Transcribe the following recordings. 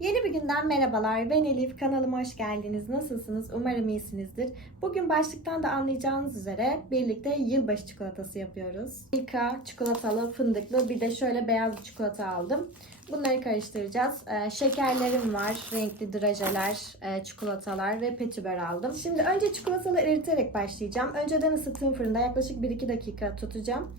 Yeni bir günden merhabalar. Ben Elif. Kanalıma hoş geldiniz. Nasılsınız? Umarım iyisinizdir. Bugün başlıktan da anlayacağınız üzere birlikte yılbaşı çikolatası yapıyoruz. Milka çikolatalı, fındıklı bir de şöyle beyaz çikolata aldım. Bunları karıştıracağız. Ee, şekerlerim var, renkli drajeler, e, çikolatalar ve petibör aldım. Şimdi önce çikolataları eriterek başlayacağım. Önceden ısıttığım fırında yaklaşık 1-2 dakika tutacağım.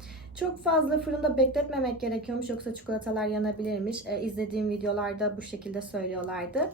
Çok fazla fırında bekletmemek gerekiyormuş yoksa çikolatalar yanabilirmiş. Ee, izlediğim videolarda bu şekilde söylüyorlardı.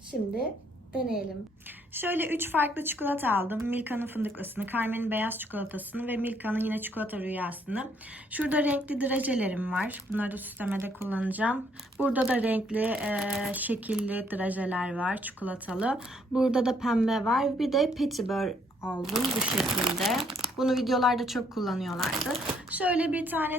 Şimdi deneyelim. Şöyle 3 farklı çikolata aldım. Milka'nın fındıklısını, Carmen'in beyaz çikolatasını ve Milka'nın yine çikolata rüyasını. Şurada renkli drajelerim var. Bunları da süslemede kullanacağım. Burada da renkli, e, şekilli drajeler var, çikolatalı. Burada da pembe var. Bir de petibör aldım bu şekilde. Bunu videolarda çok kullanıyorlardı. Şöyle bir tane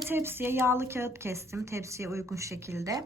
tepsiye yağlı kağıt kestim. Tepsiye uygun şekilde.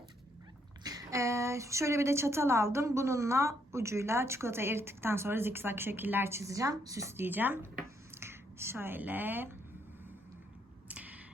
Ee, şöyle bir de çatal aldım. Bununla ucuyla çikolata erittikten sonra zikzak şekiller çizeceğim. Süsleyeceğim. Şöyle.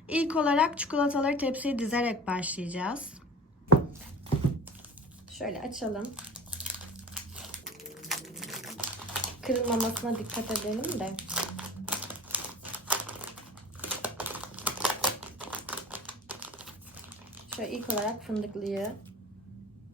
İlk olarak çikolataları tepsiye dizerek başlayacağız. Şöyle açalım. Kırılmamasına dikkat edelim de. Şöyle ilk olarak fındıklıyı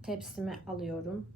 tepsime alıyorum.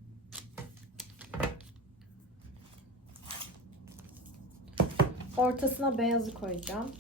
Ortasına beyazı koyacağım.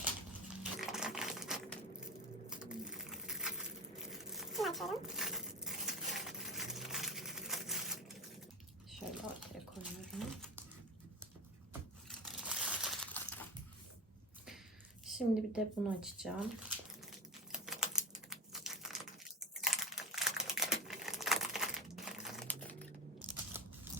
Şöyle ortaya koyuyorum. Şimdi bir de bunu açacağım.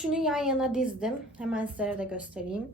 Üçünü yan yana dizdim. Hemen size de göstereyim.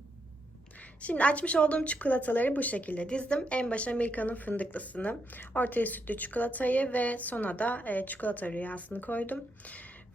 Şimdi açmış olduğum çikolataları bu şekilde dizdim. En başa Milka'nın fındıklısını, ortaya sütlü çikolatayı ve sona da e, çikolata rüyasını koydum.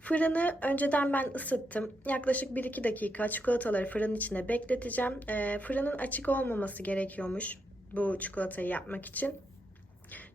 Fırını önceden ben ısıttım. Yaklaşık 1-2 dakika çikolataları fırının içinde bekleteceğim. E, fırının açık olmaması gerekiyormuş bu çikolatayı yapmak için.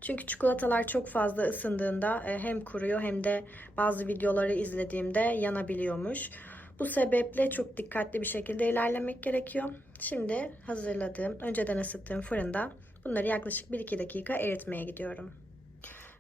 Çünkü çikolatalar çok fazla ısındığında e, hem kuruyor hem de bazı videoları izlediğimde yanabiliyormuş. Bu sebeple çok dikkatli bir şekilde ilerlemek gerekiyor. Şimdi hazırladığım, önceden ısıttığım fırında bunları yaklaşık 1-2 dakika eritmeye gidiyorum.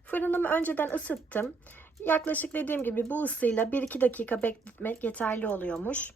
Fırınımı önceden ısıttım. Yaklaşık dediğim gibi bu ısıyla 1-2 dakika bekletmek yeterli oluyormuş.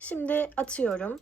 Şimdi atıyorum.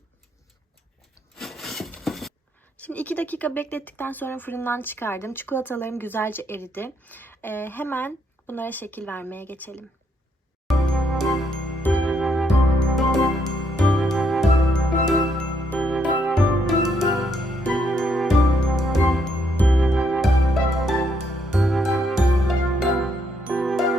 Şimdi 2 dakika beklettikten sonra fırından çıkardım. Çikolatalarım güzelce eridi. Ee, hemen bunlara şekil vermeye geçelim.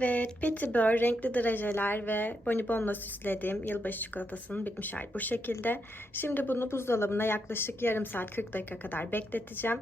Evet, Petibör, renkli drajeler ve bonibonla süslediğim yılbaşı çikolatasının bitmiş hali bu şekilde. Şimdi bunu buzdolabına yaklaşık yarım saat 40 dakika kadar bekleteceğim.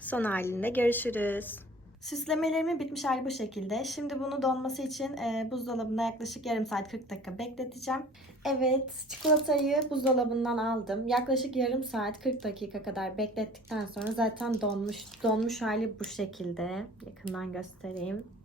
Son halinde görüşürüz. Süslemelerimin bitmiş hali bu şekilde. Şimdi bunu donması için e, buzdolabında yaklaşık yarım saat 40 dakika bekleteceğim. Evet, çikolatayı buzdolabından aldım. Yaklaşık yarım saat 40 dakika kadar beklettikten sonra zaten donmuş. Donmuş hali bu şekilde. Yakından göstereyim.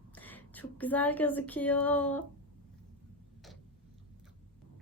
Çok güzel gözüküyor.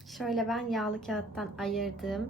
Şöyle ben yağlı kağıttan ayırdım.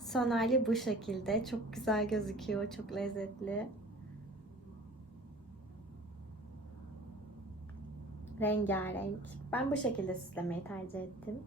Son hali bu şekilde. Çok güzel gözüküyor. Çok lezzetli. Rengarenk. Ben bu şekilde süslemeyi tercih ettim.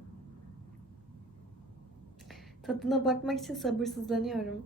Tadına bakmak için sabırsızlanıyorum.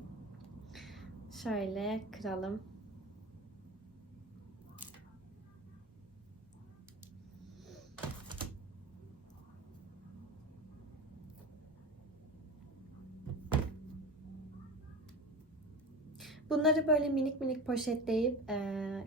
Şöyle kıralım. Bunları böyle minik minik poşetleyip e,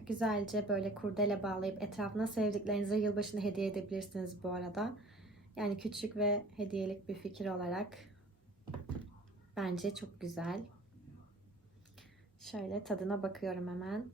güzelce böyle kurdele bağlayıp etrafına sevdiklerinize yılbaşında hediye edebilirsiniz bu arada. Yani küçük ve hediyelik bir fikir olarak bence çok güzel. Şöyle tadına bakıyorum hemen.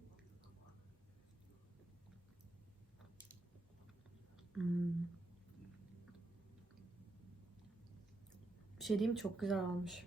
Hmm. Bir şey diyeyim? Çok güzel olmuş.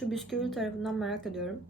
Şu bisküvi tarafından merak ediyorum.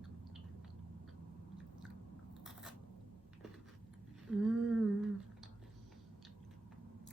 Hmm.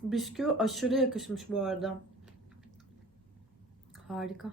Bisküvi aşırı yakışmış bu arada. Harika.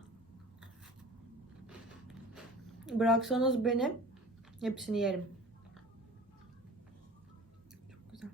Bıraksanız beni hepsini yerim. Çok güzel.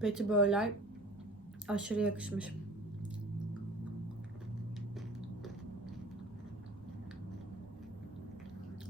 Petibörler aşırı yakışmış.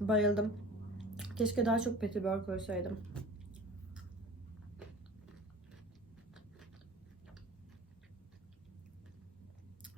Bayıldım. Keşke daha çok petibör koysaydım.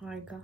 Harika.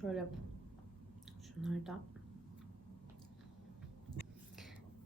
Şöyle şunları da.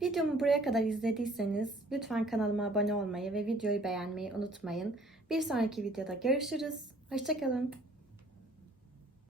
Videomu buraya kadar izlediyseniz lütfen kanalıma abone olmayı ve videoyu beğenmeyi unutmayın. Bir sonraki videoda görüşürüz. Hoşçakalın.